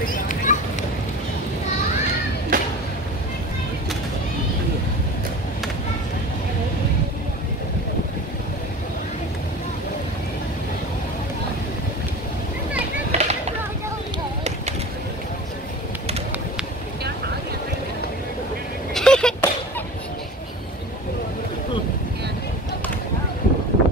ไป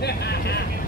Yeah.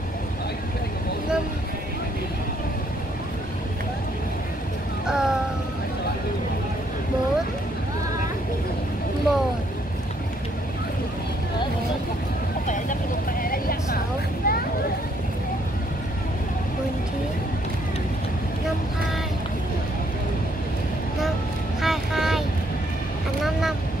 пока!